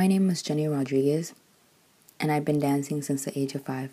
My name is Jenny Rodriguez, and I've been dancing since the age of five.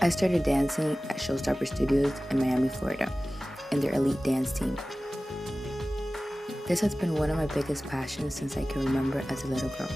I started dancing at Showstopper Studios in Miami, Florida, in their elite dance team. This has been one of my biggest passions since I can remember as a little girl.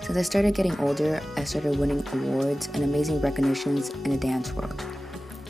Since I started getting older, I started winning awards and amazing recognitions in the dance world.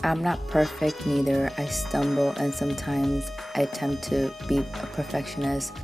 I'm not perfect neither. I stumble and sometimes I attempt to be a perfectionist.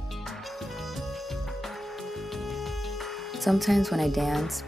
Sometimes when I dance,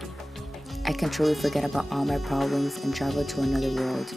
I can truly forget about all my problems and travel to another world